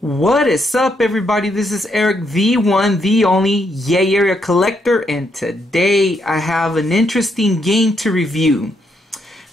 What is up, everybody? This is Eric, the one, the only Yay Area Collector, and today I have an interesting game to review.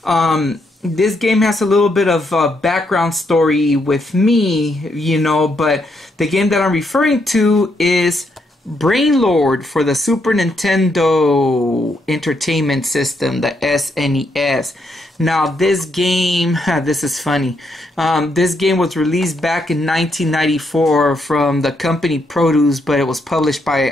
Um, this game has a little bit of a background story with me, you know, but the game that I'm referring to is Brain Lord for the Super Nintendo Entertainment System, the SNES. Now, this game, this is funny. Um, this game was released back in 1994 from the company Produce, but it was published by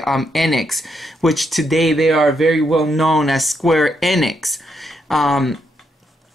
um, Enix, which today they are very well known as Square Enix. Um,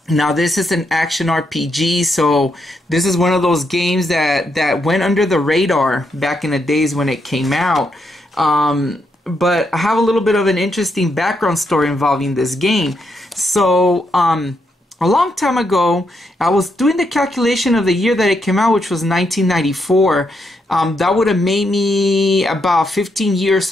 now this is an action RPG, so this is one of those games that that went under the radar back in the days when it came out. Um, but I have a little bit of an interesting background story involving this game. So, um, a long time ago, I was doing the calculation of the year that it came out, which was 1994. Um, that would have made me about 15 years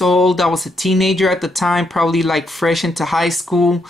old. I was a teenager at the time, probably like fresh into high school.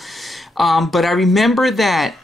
Um, but I remember that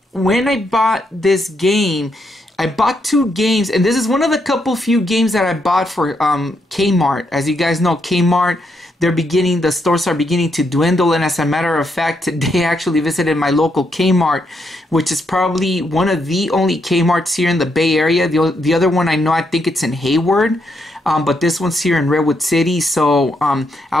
when I bought this game, I bought two games, and this is one of the couple few games that I bought for um, Kmart. As you guys know, Kmart, they're beginning, the stores are beginning to dwindle. And as a matter of fact, today I actually visited my local Kmart, which is probably one of the only Kmarts here in the Bay Area. The, the other one I know, I think it's in Hayward. Um, but this one's here in Redwood City. So um, I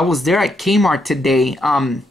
was there at Kmart today. Um,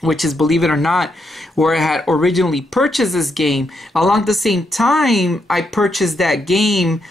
which is believe it or not where I had originally purchased this game. Along the same time I purchased that game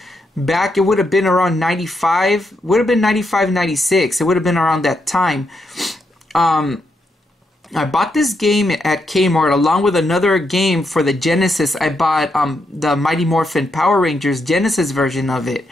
back it would have been around 95 would have been 95 96 it would have been around that time. Um I bought this game at Kmart along with another game for the Genesis. I bought um, the Mighty Morphin Power Rangers Genesis version of it.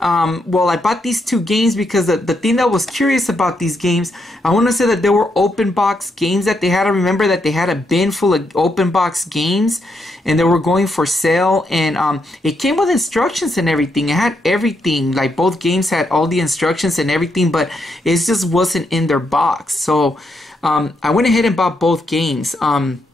Um, well, I bought these two games because the, the thing that was curious about these games, I want to say that they were open box games that they had. I remember that they had a bin full of open box games and they were going for sale. And um, it came with instructions and everything. It had everything. Like both games had all the instructions and everything, but it just wasn't in their box. So um, I went ahead and bought both games. Um,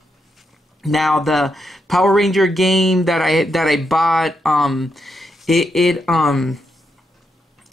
now the Power Ranger game that I that I bought, um, it, it um,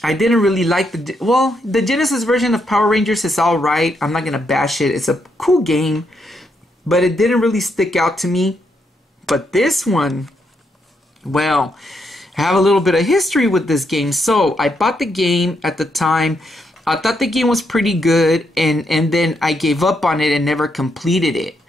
I didn't really like the well the Genesis version of Power Rangers is all right. I'm not gonna bash it. It's a cool game, but it didn't really stick out to me. But this one, well, I have a little bit of history with this game. So I bought the game at the time I thought the game was pretty good, and and then I gave up on it and never completed it.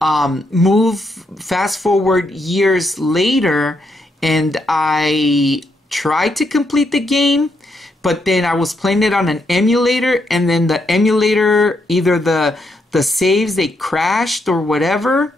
Um, move fast forward years later, and I tried to complete the game, but then I was playing it on an emulator, and then the emulator either the the saves they crashed or whatever.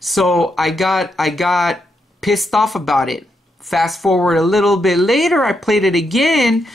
So I got I got pissed off about it. Fast forward a little bit later, I played it again,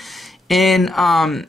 and um,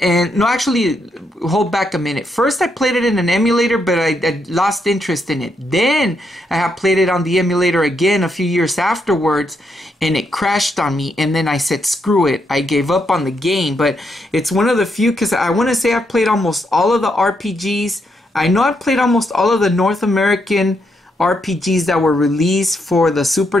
and no actually hold back a minute. First i played it in an emulator but I, I, lost interest in it. Then i have played it on the emulator again a few years afterwards and it crashed on me. And then i said screw it. I gave up on the game. But it's one of the few because i want to say i've played almost all of the rpgs i know i've played almost all of the north american RPGs that were released for the Super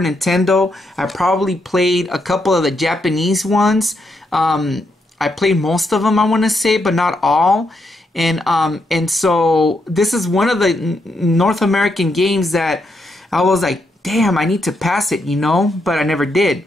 Nintendo. I probably played a couple of the Japanese ones. Um, I played most of them, I want to say, but not all. And um, and so this is one of the North American games that I was like, damn, I need to pass it, you know, but I never did.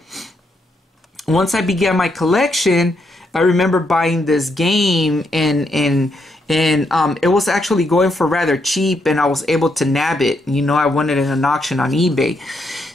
Once I began my collection, I remember buying this game and and and um, it was actually going for rather cheap, and I was able to nab it. You know, I won it in an auction on eBay.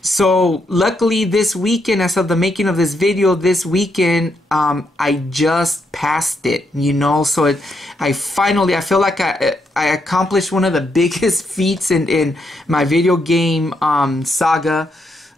So luckily, this weekend, as of the making of this video, this weekend, um, I just passed it. You know, so it, I finally, I feel like I I accomplished one of the biggest feats in in my video game um, saga.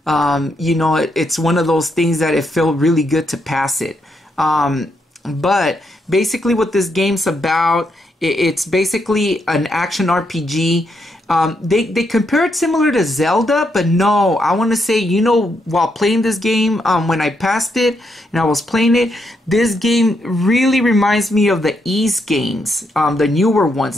Um, you know, it, it's one of those things that it felt really good to pass it. Um, but basically, what this game's about it's basically an action RPG. Um, they they compare it similar to Zelda, but no, I want to say you know while playing this game, um, when I passed it and I was playing it, this game really reminds me of the Ys games, um, the newer ones,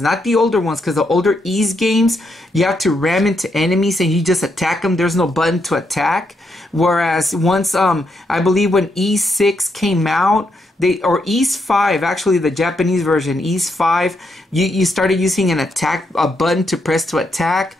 not the older ones, because the older Ys games you have to ram into enemies and you just attack them. There's no button to attack. Whereas once, um, I believe when Ys 6 came out, they or Ys 5, actually the Japanese version, Ys 5, you, you started using an attack, a button to press to attack.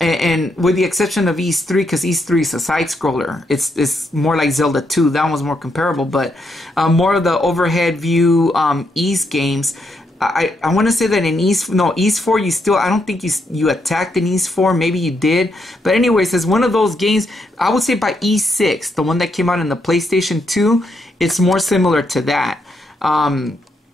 And, and with the exception of Ys 3, because Ys 3 is a side scroller, it's, it's more like Zelda 2. That was more comparable, but uh, more of the overhead view um, Ys games I, I want to say that in Ys no Ys 4 you still I don't think you you attacked in Ys 4 maybe you did. But anyways it's one of those games I would say by E six the one that came out in the PlayStation 2 it's more similar to that. Um,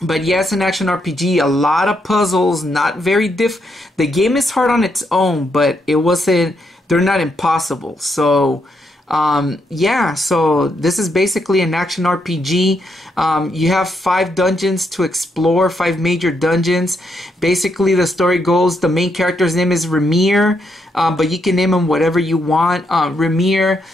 but yes an action RPG a lot of puzzles not very diff the game is hard on its own but it wasn't they're not impossible. So um, yeah, so this is basically an action RPG. Um, you have five dungeons to explore, five major dungeons. Basically, the story goes the main character's name is Remir, um, but you can name him whatever you want. Uh, Remir,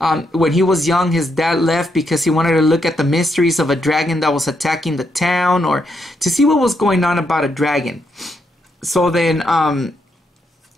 um, when he was young, his dad left because he wanted to look at the mysteries of a dragon that was attacking the town or to see what was going on about a dragon. So then um,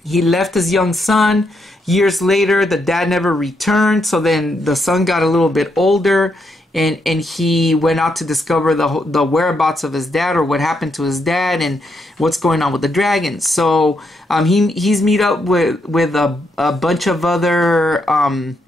he left his young son Years later, the dad never returned. So then the son got a little bit older, and and he went out to discover the the whereabouts of his dad or what happened to his dad and what's going on with the dragon. So um, he he's meet up with with a, a bunch of other. Um,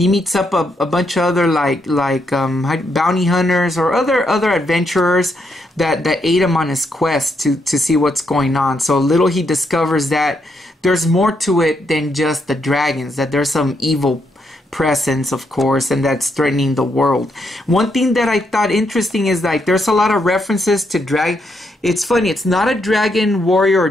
he meets up a, a bunch of other like like um, bounty hunters or other other adventurers that that aid him on his quest to to see what's going on. So little he discovers that there's more to it than just the dragons, that there's some evil presence, of course, and that's threatening the world. One thing that I thought interesting is like there's a lot of references to drag. It's funny, it's not a Dragon Warrior or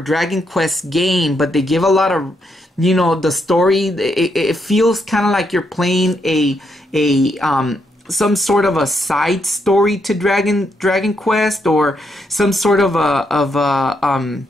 Dragon Quest game, but they give a lot of, you know, the story. It, it feels kind of like you're playing a a um some sort of a side story to Dragon Dragon Quest or some sort of a of a um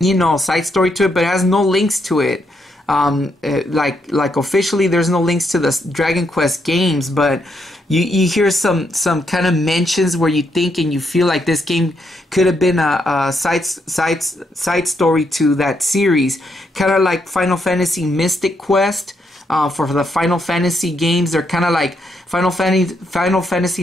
you know side story to it, but it has no links to it. Um, eh, like like officially, there's no links to the Dragon Quest games, but you you hear some some kind of mentions where you think and you feel like this game could have been a, a side side side story to that series, kind of like Final Fantasy Mystic Quest. Uh, for the Final Fantasy games, they're kind of like Final Fantasy Final Fantasy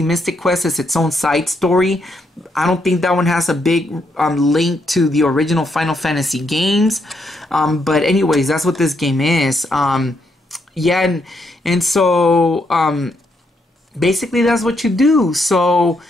Mystic Quest is its own side story. I don't think that one has a big um, link to the original Final Fantasy games. Um, but anyways, that's what this game is. Um, yeah, and and so um, basically that's what you do. So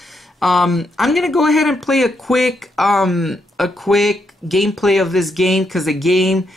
um, I'm gonna go ahead and play a quick um, a quick gameplay of this game because the game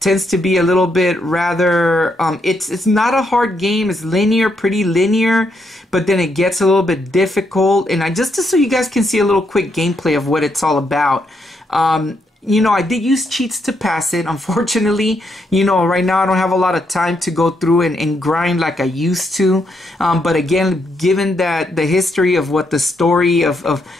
tends to be a little bit rather um, it's it's not a hard game it's linear pretty linear but then it gets a little bit difficult and I just, just so you guys can see a little quick gameplay of what it's all about um, you know, I did use cheats to pass it. Unfortunately, you know, right now I don't have a lot of time to go through and, and grind like I used to. Um, but again, given that the history of what the story of, of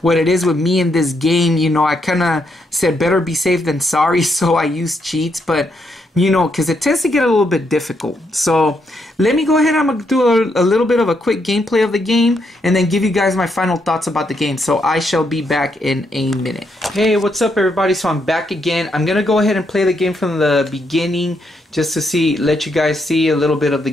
what it is with me in this game, you know, I kind of said better be safe than sorry. So I used cheats. But you know, because it tends to get a little bit difficult. So let me go ahead. I'm gonna do a, a, little bit of a quick gameplay of the game, and then give you guys my final thoughts about the game. So I shall be back in a minute. Hey, what's up, everybody? So I'm back again. I'm gonna go ahead and play the game from the beginning, just to see, let you guys see a little bit of the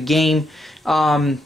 game. Um,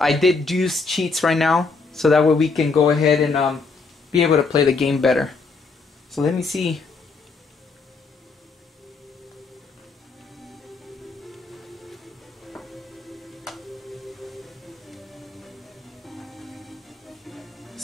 I did use cheats right now, so that way we can go ahead and um, be able to play the game better. So let me see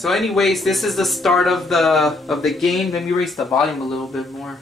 So anyways, this is the start of the of the game. Let me raise the volume a little bit more.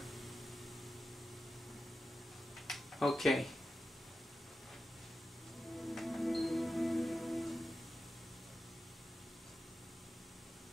Okay.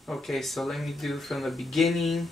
Okay, so let me do from the beginning.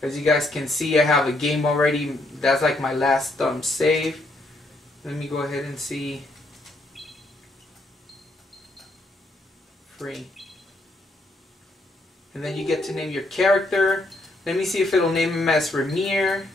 As you guys can see, I have a game already. That's like my last um, save. Let me go ahead and see. Free and then you get to name your character. Let me see if it'll name him as Remir.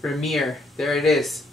Remir, there it is.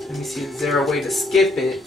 Let me see, is there a way to skip it?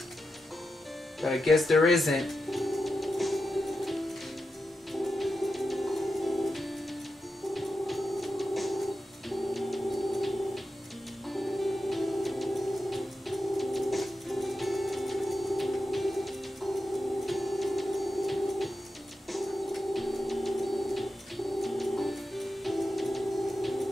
But I guess there isn't.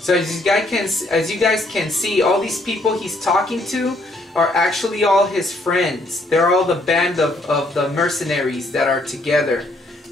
So as you guys can as you guys can see, all these people he's talking to are actually all his friends. They're all the band of, of the mercenaries that are together.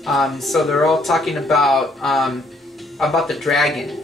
Um, so they're all talking about um, about the dragon.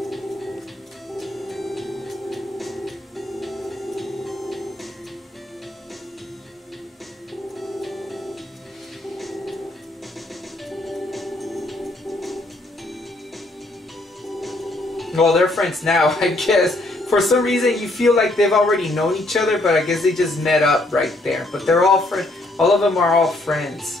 Friends now, I guess. For some reason, you feel like they've already known each other, but I guess they just met up right there. But they're all friends. All of them are all friends.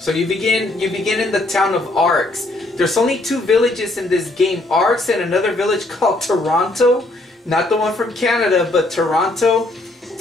So you begin you begin in the town of Arx. There's only two villages in this game, Arx and another village called Toronto. Not the one from Canada, but Toronto.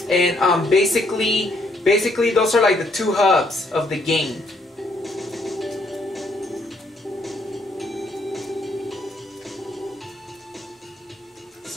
And um, basically, basically those are like the two hubs of the game.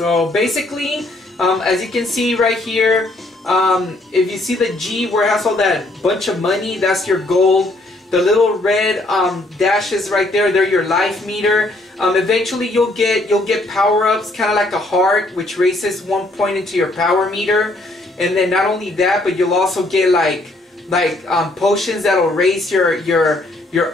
So basically, um, as you can see right here, um, if you see the G where it has all that bunch of money, that's your gold. The little red um, dashes right there, they're your life meter. Um, eventually you'll get you'll get power-ups, kind of like a heart, which raises one point into your power meter. And then not only that, but you'll also get like like um, potions that'll raise your your your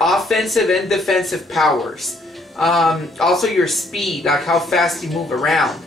offensive and defensive powers. Um, also your speed, like how fast you move around.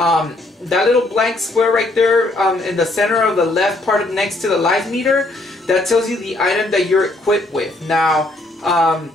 Um, that little blank square right there um, in the center of the left part of next to the life meter, that tells you the item that you're equipped with. Now, um,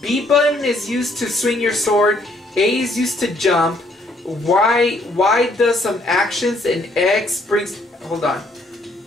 B button is used to swing your sword, A is used to jump, Y, y does some actions, and X brings, hold on,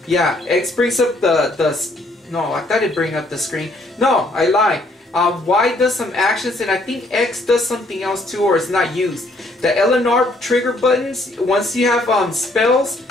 yeah, X brings up the, the, no, I thought it bring up the screen. No, I lied. Uh, y does some actions, and I think X does something else too, or it's not used. The L and R trigger buttons, once you have um, spells,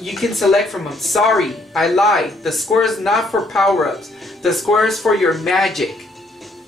you can select from them. Sorry, I lied. The square is not for power-ups. The square is for your magic.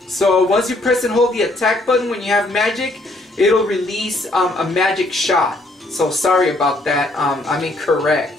So once you press and hold the attack button when you have magic, it'll release um, a magic shot. So sorry about that. Um, I'm incorrect.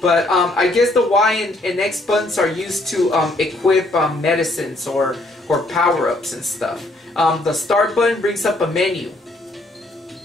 But um, I guess the Y and, and, X buttons are used to um, equip um, medicines or, or power-ups and stuff. Um, the start button brings up a menu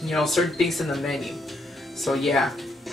you know, certain things in the menu. So yeah.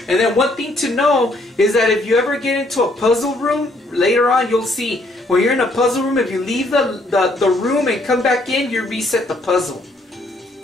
And then one thing to know is that if you ever get into a puzzle room, later on you'll see when you're in a puzzle room, if you leave the, the, the room and come back in, you reset the puzzle.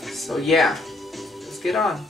So yeah, let's get on.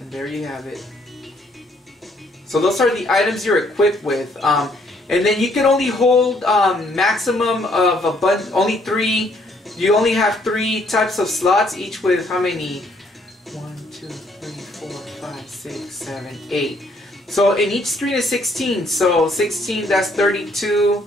And there you have it. So those are the items you're equipped with. Um, and then you can only hold um, maximum of a button, only three. You only have three types of slots, each with how many? One, two, three, four, five, six, seven, eight. So in each screen is 16. So 16, that's 32.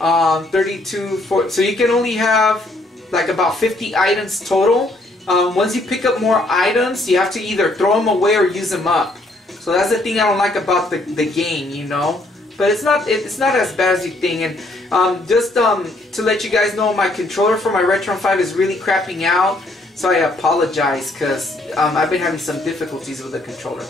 Um, 32, for, so you can only have like about 50 items total. Um, once you pick up more items, you have to either throw them away or use them up. So that's the thing I don't like about the, the game, you know but it's not it's not as bad as you think. And um, just um, to let you guys know, my controller for my Retron 5 is really crapping out. So I apologize because um, I've been having some difficulties with the controller.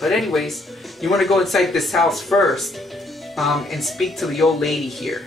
But anyways, you want to go inside this house first um, and speak to the old lady here.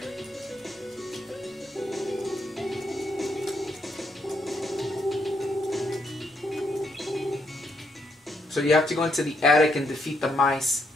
So you have to go into the attic and defeat the mice.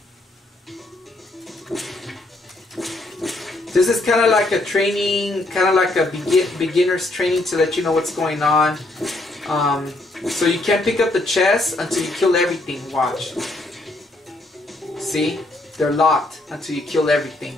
This is kind of like a training, kind of like a begin, beginner's training to let you know what's going on. Um, so you can't pick up the chest until you kill everything. Watch. See? They're locked until you kill everything.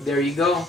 There you go.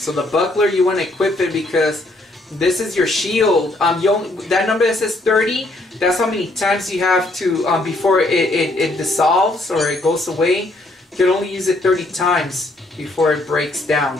So the buckler, you want to equip it because this is your shield. Um, you only, that number that says 30, that's how many times you have to, um, before it, it, it dissolves or it goes away. You can only use it 30 times before it breaks down.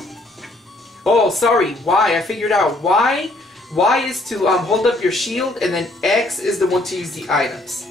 Oh, sorry, Y, I figured out. Y, Y is to um, hold up your shield, and then X is the one to use the items.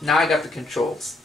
Now I got the controls.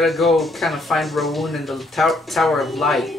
Gotta go kind of find Raoun in the tow Tower of Light.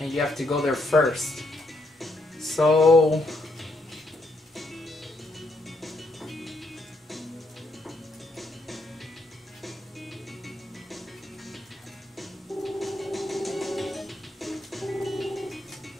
And you have to go there first. So...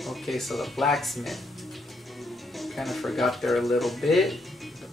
Okay, so the blacksmith. Kind of forgot there a little bit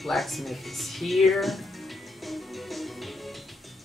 blacksmith is here.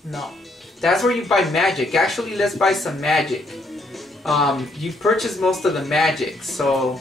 No. That's where you buy magic. Actually, let's buy some magic. Um, you purchase most of the magic, so...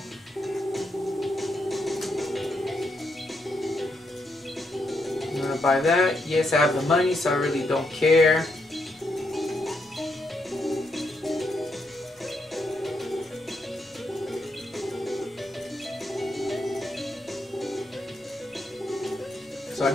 You wanna buy that? Yes, I have the money, so I really don't care.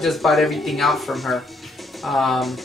Just bought everything out from her. Um,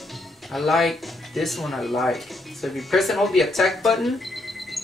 I like this one. I like. So if you press and hold the attack button,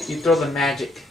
you throw the magic.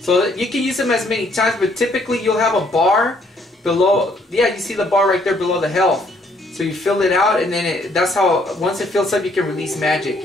So you can use them as many times, but typically you'll have a bar below. Yeah, you see the bar right there below the health. So you fill it out, and then it, that's how. Once it fills up, you can release magic.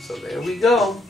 So there we go.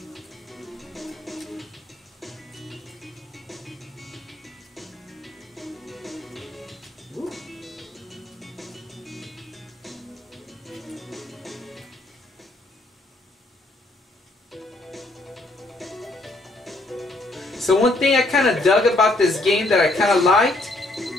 So one thing I kind of dug about this game that I kind of liked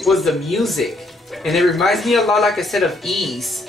was the music. And it reminds me a lot, like I said, of Ys.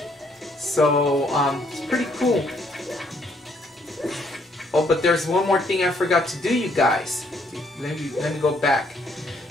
So, um, it's pretty cool. Oh, but there's one more thing I forgot to do, you guys. Let me, let me go back.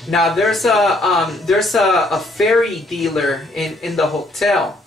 Now, there's a, um, there's a, a fairy dealer in, in the hotel.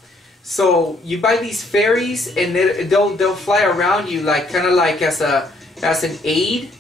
So, you buy these fairies and they, they'll, they'll fly around you like, kind of like as a, as an aid.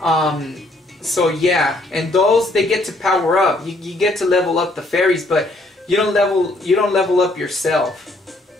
Um, so yeah, and those they get to power up. You, you get to level up the fairies, but you don't level you don't level up yourself.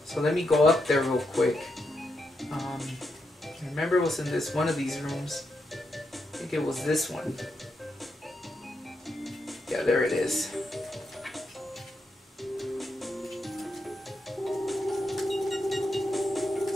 So let me go up there real quick. Um, I remember it was in this one of these rooms. I think it was this one. Yeah, there it is.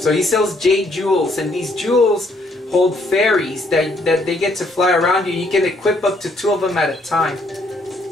So he sells jade jewels, and these jewels hold fairies that, that they get to fly around you. You can equip up to two of them at a time.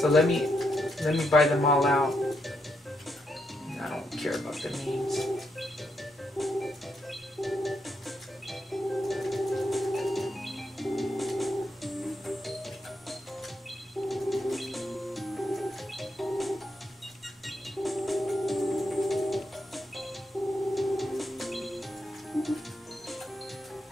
So let me Let me buy them all out. I don't care about the names.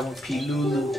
That one, Pilulu.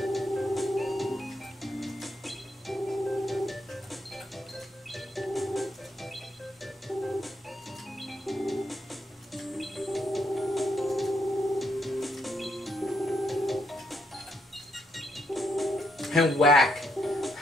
And whack.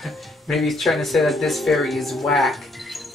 Maybe he's trying to say that this fairy is whack.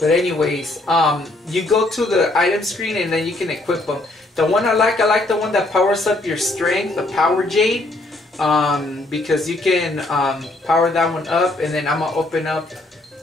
But anyways, um, you go to the item screen and then you can equip them. The one I like, I like the one that powers up your strength, the Power Jade. Um, because you can um, power that one up and then I'm to open up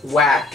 Whack,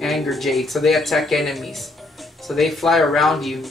Anger Jade. So they attack enemies. So they fly around you.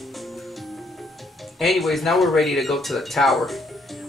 Anyways, now we're ready to go to the tower.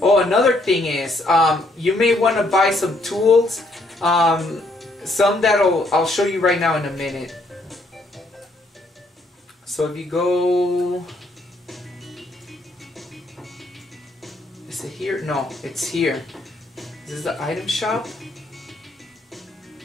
Oh, another thing is, um, you may want to buy some tools. Um, some that'll I'll show you right now in a minute. So if you go Is it here? No, it's here. Is this the item shop?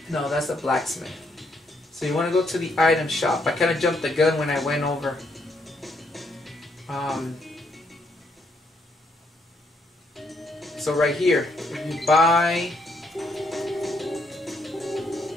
No, that's the blacksmith. So you want to go to the item shop. I kind of jumped the gun when I went over. Um, so right here, you buy...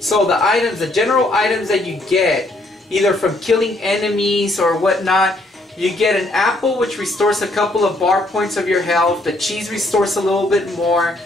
So the items, the general items that you get, either from killing enemies or whatnot, you get an apple, which restores a couple of bar points of your health. The cheese restores a little bit more.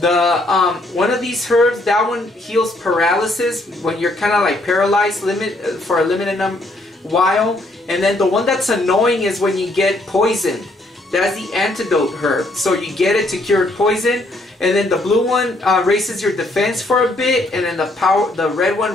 The um, one of these herbs, that one heals paralysis when you're kind of like paralyzed limit for a limited number while. And then the one that's annoying is when you get poisoned. That's the antidote herb. So you get it to cure poison. And then the blue one uh, raises your defense for a bit, and then the power, the red one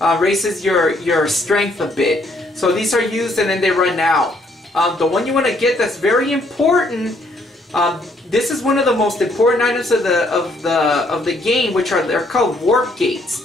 uh, raises your your strength a bit. So these are used and then they run out. Um, the one you want to get that's very important. Um, this is one of the most important items of the of the of the game, which are they're called warp gates.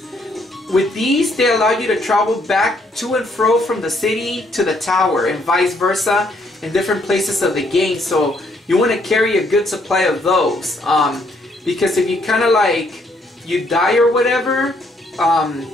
With these, they allow you to travel back to and fro from the city to the tower, and vice versa, in different places of the game. So you want to carry a good supply of those, um, because if you kind of like you die or whatever, um,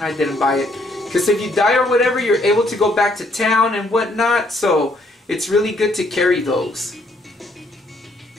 I didn't buy it. Because if you die or whatever, you're able to go back to town and whatnot. So it's really good to carry those.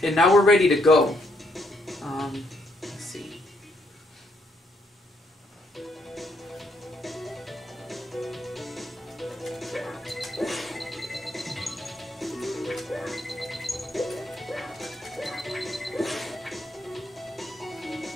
And now we're ready to go. Um, let's see.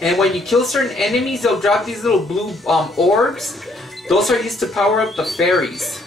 And when you kill certain enemies, they'll drop these little blue um, orbs those are used to power up the fairies.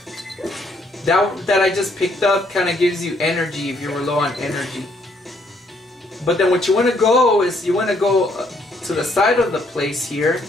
That, that I just picked up kind of gives you energy if you were low on energy. But then what you want to go is you want to go uh, to the side of the place here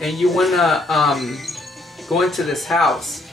and you want to um, go into this house.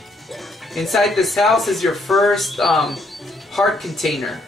Inside this house is your first um, heart container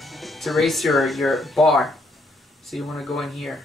to raise your, your bar. So you want to go in here.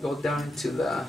Go down into the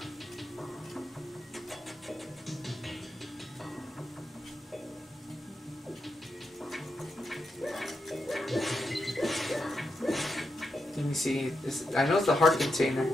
see. This, I know it's the heart container.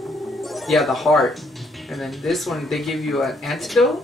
Yeah, the heart. And then this one, they give you an antidote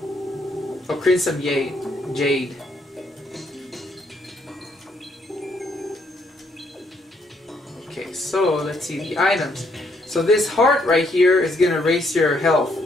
for crimson jade. Okay, so let's see the items. So this heart right here is gonna raise your health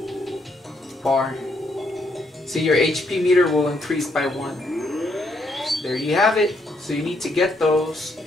bar. So your HP meter will increase by one. There you have it. So you need to get those.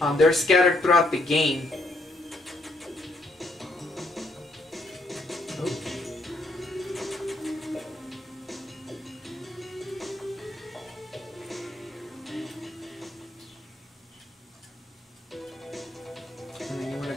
Um, they're scattered throughout the game.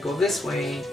Go this way.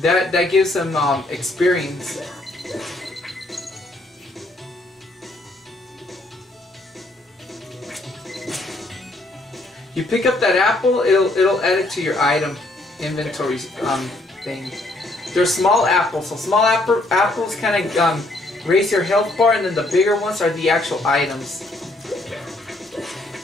that that gives them um, experience. You pick up that apple, it'll it'll add it to your item inventory um, thing. They're small apples, so small apple, apples kind of um, raise your health bar, and then the bigger ones are the actual items.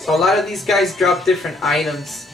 So a lot of these guys drop different items.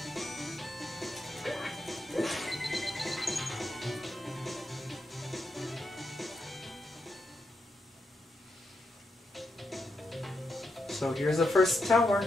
So here's the first tower.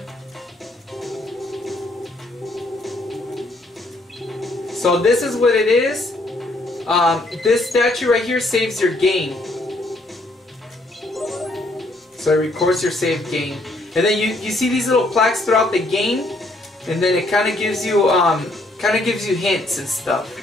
So this is what it is. Um, this statue right here saves your game. So it records your saved game. And then you, you see these little plaques throughout the game. And then it kind of gives you um, kind of gives you hints and stuff.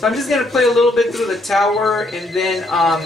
So I'm just gonna play a little bit through the tower and then um,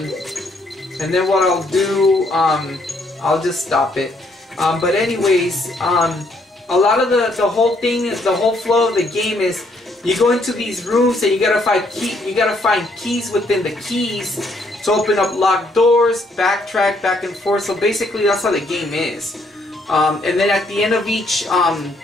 and then what I'll do um, I'll just stop it. Um, but anyways, um, a lot of the, the whole thing, the whole flow of the game is you go into these rooms and you gotta find key, you gotta find keys within the keys to open up locked doors, backtrack back and forth. So basically, that's how the game is. Um, and then at the end of each um,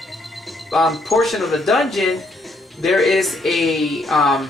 um, portion of the dungeon, there is a um,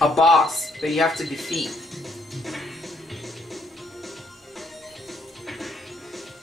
a boss that you have to defeat.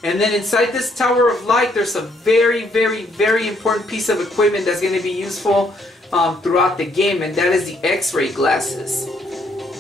And then inside this Tower of Light, there's a very, very, very important piece of equipment that's going to be useful um, throughout the game, and that is the X-ray glasses.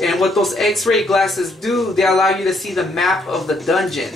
And what those X-ray glasses do, they allow you to see the map of the dungeon.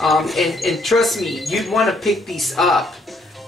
Um, and, and trust me, you'd want to pick these up.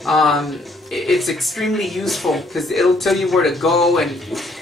Um, it's extremely useful because it'll tell you where to go, and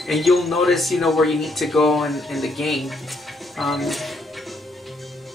and you'll notice, you know, where you need to go in, in the game.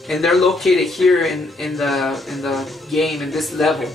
And they're located here in, in the in the game in this level.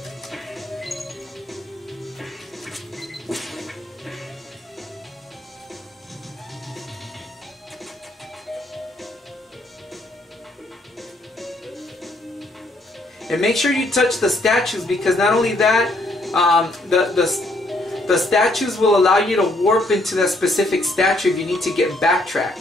And make sure you touch the statues because not only that, um, the, the, the statues will allow you to warp into that specific statue if you need to get backtrack.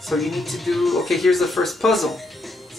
So you need to do, okay, here's the first puzzle.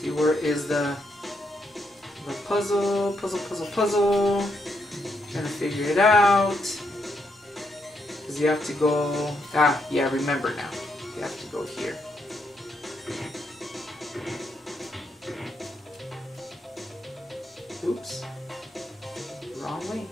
See where is the the puzzle, puzzle, puzzle, puzzle. Trying to figure it out. Because you have to go, ah, yeah, remember now. You have to go here. Oops. Wrong way.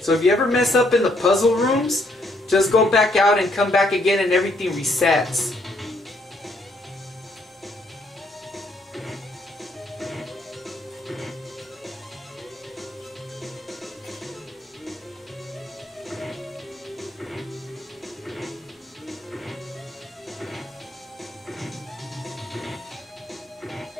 So if you ever mess up in the puzzle rooms, just go back out and come back again and everything resets.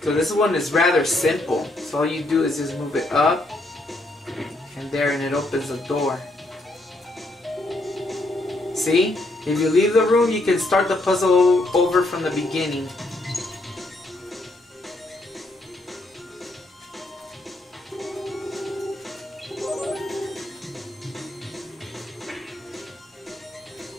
So this one is rather simple. So all you do is just move it up and there and it opens the door. See? If you leave the room, you can start the puzzle over from the beginning.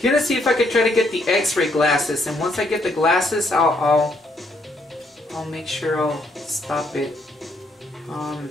Gonna see if I could try to get the X-ray glasses, and once I get the glasses, I'll I'll I'll make sure I'll stop it. Um,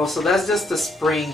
Oh, so that's just a spring.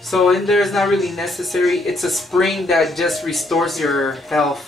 So in there is not really necessary. It's a spring that just restores your health.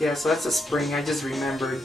Yeah, so that's a spring. I just remembered.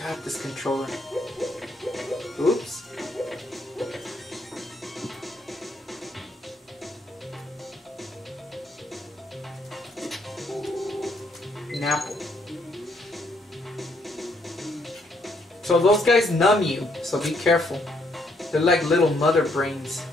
God, this controller. So those guys numb you, so be careful. They're like little mother brains.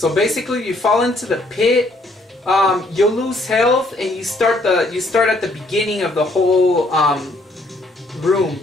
So basically, you fall into the pit. Um, you'll lose health, and you start the you start at the beginning of the whole um, room.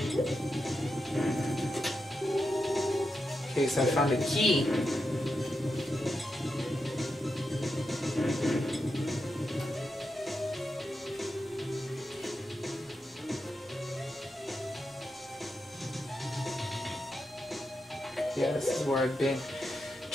Okay, so I found a key.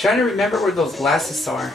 Trying to remember where those glasses are.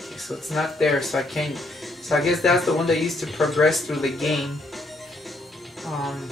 Okay, so it's not there, so I can't. So I guess that's the one that used to progress through the game. Um.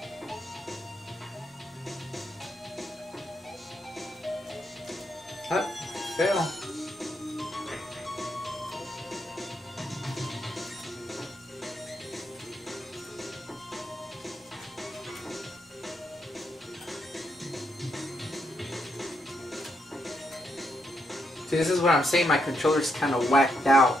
See, this is what I'm saying. My controller's kind of whacked out.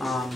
Um,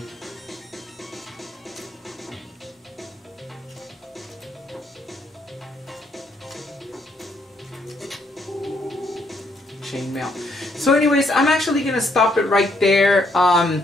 chainmail. So anyways, I'm actually gonna stop it right there. Um,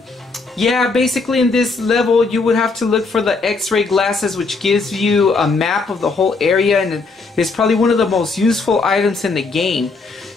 yeah, basically in this level you would have to look for the x-ray glasses which gives you a map of the whole area and it's probably one of the most useful items in the game.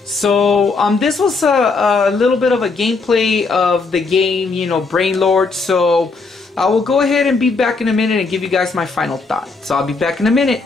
So um, this was a, a little bit of a gameplay of the game, you know, Brain Lord. So I will go ahead and be back in a minute and give you guys my final thought. So I'll be back in a minute.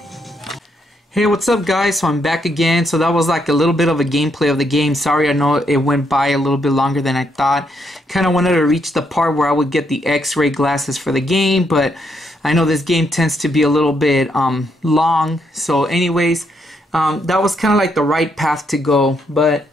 Hey, what's up guys? So I'm back again. So that was like a little bit of a gameplay of the game. Sorry, I know it went by a little bit longer than I thought. Kind of wanted to reach the part where I would get the x-ray glasses for the game, but I know this game tends to be a little bit um, long. So anyways, um, that was kind of like the right path to go, but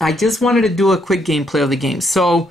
I just wanted to do a quick gameplay of the game. So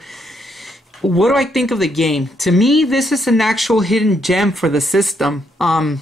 what do I think of the game? To me, this is an actual hidden gem for the system. Um,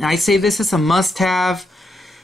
I say this is a must-have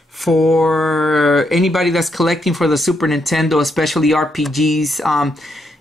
for anybody that's collecting for the Super Nintendo, especially RPGs. Um,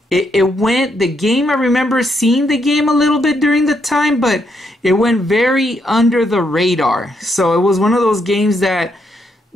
it, it went the game. I remember seeing the game a little bit during the time, but it went very under the radar. So it was one of those games that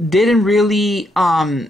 didn't really um,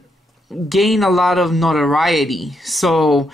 gain a lot of notoriety. So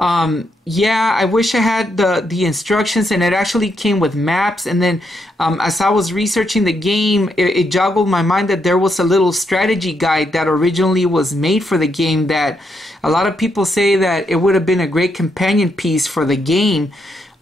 um, yeah, I wish I had the the instructions, and it actually came with maps. And then, um, as I was researching the game, it, it joggled my mind that there was a little strategy guide that originally was made for the game. That a lot of people say that it would have been a great companion piece for the game.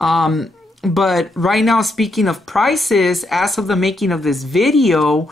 Um, but right now, speaking of prices, as of the making of this video,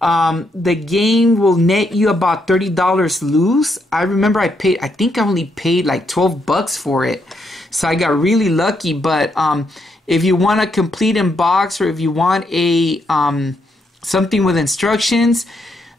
um, the game will net you about thirty dollars loose. I remember I paid. I think I only paid like twelve bucks for it, so I got really lucky. But um, if you want a complete in box, or if you want a um, something with instructions,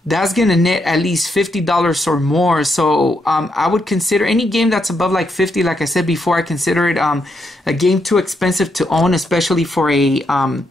that's gonna net at least fifty dollars or more. So um, I would consider any game that's above like fifty. Like I said before, I consider it um, a game too expensive to own, especially for a um,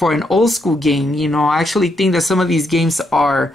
for an old school game. You know, I actually think that some of these games are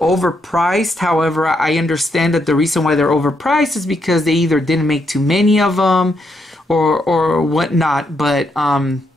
overpriced. However, I understand that the reason why they're overpriced is because they either didn't make too many of them or or whatnot. But um,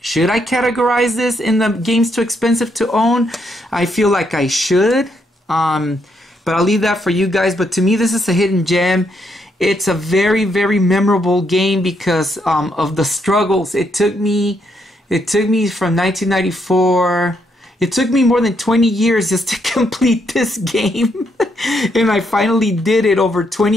should I categorize this in the games too expensive to own? I feel like I should. Um, but I'll leave that for you guys. But to me, this is a hidden gem. It's a very, very memorable game because um, of the struggles. It took me it took me from 1994. It took me more than 20 years just to complete this game, and I finally did it over 20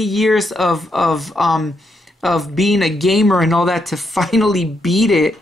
years of of um of being a gamer and all that to finally beat it.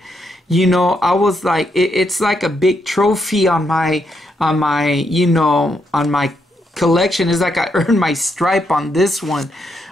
You know, I was like, it, it's like a big trophy on my on my you know on my collection. It's like I earned my stripe on this one.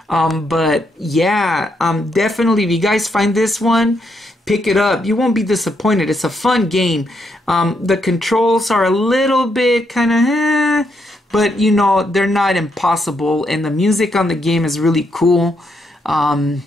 Um, but yeah, um, definitely if you guys find this one pick it up. You won't be disappointed. It's a fun game. Um, the controls are a little bit kind of, eh, but you know they're not impossible, and the music on the game is really cool. Um,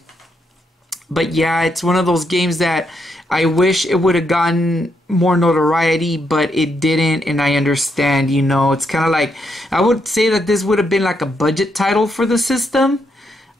but yeah, it's one of those games that I wish it would have gotten more notoriety, but it didn't, and I understand. You know, it's kind of like I would say that this would have been like a budget title for the system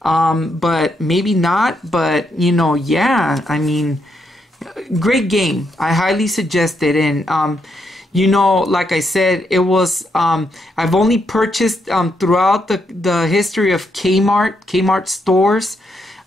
um, but maybe not. But you know, yeah, I mean, great game. I highly suggest it. And um, you know, like I said, it was. Um, I've only purchased um, throughout the the history of Kmart, Kmart stores.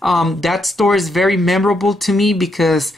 Um, that store is very memorable to me because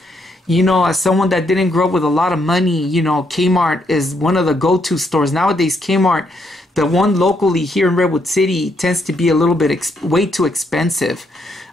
you know, as someone that didn't grow up with a lot of money, you know, Kmart is one of the go-to stores. Nowadays, Kmart the one locally here in Redwood City tends to be a little bit way too expensive.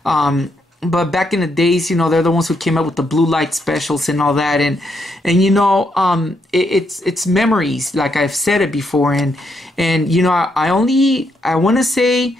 Um, but back in the days, you know, they're the ones who came up with the blue light specials and all that, and and you know, um, it, it's it's memories, like I've said it before, and and you know, I, I only I want to say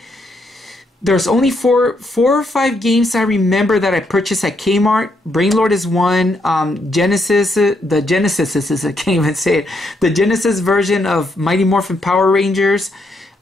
there's only four four or five games I remember that I purchased at Kmart. Brain Lord is one. Um, Genesis, the Genesis is I can't even say it. The Genesis version of Mighty Morphin Power Rangers.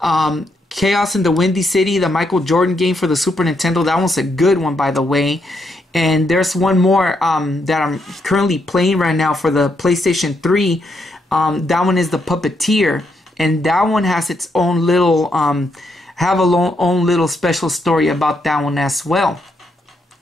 Um, Chaos in the Windy City, the Michael Jordan game for the Super Nintendo. That one's a good one, by the way. And there's one more um, that I'm currently playing right now for the PlayStation 3. Um, that one is the Puppeteer, and that one has its own little um, have a long, own little special story about that one as well.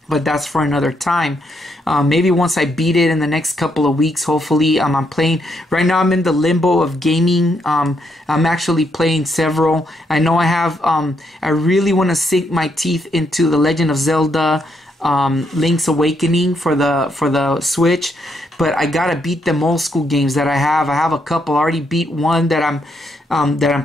But that's for another time. Um, maybe once I beat it in the next couple of weeks, hopefully. Um, I'm playing right now. I'm in the limbo of gaming. Um, I'm actually playing several. I know I have. Um, I really want to sink my teeth into the Legend of Zelda. Um, Link's Awakening for the for the Switch, but I gotta beat them old school games that I have. I have a couple. I already beat one that I'm um, that I'm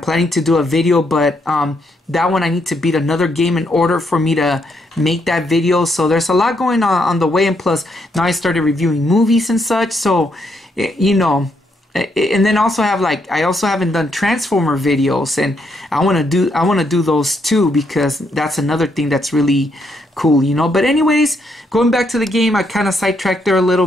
planning to do a video, but um, that one I need to beat another game in order for me to make that video. So there's a lot going on on the way, and plus now I started reviewing movies and such. So eh, you know, eh, eh, and then also have like I also haven't done Transformer videos, and I want to do I want to do those too because that's another thing that's really cool, you know. But anyways, going back to the game, I kind of sidetracked there a little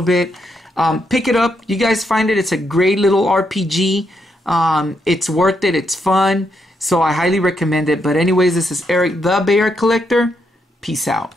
bit. Um, pick it up. You guys find it. It's a great little RPG. Um, it's worth it. It's fun. So I highly recommend it. But anyways, this is Erik the Bay Area Collector. Peace out.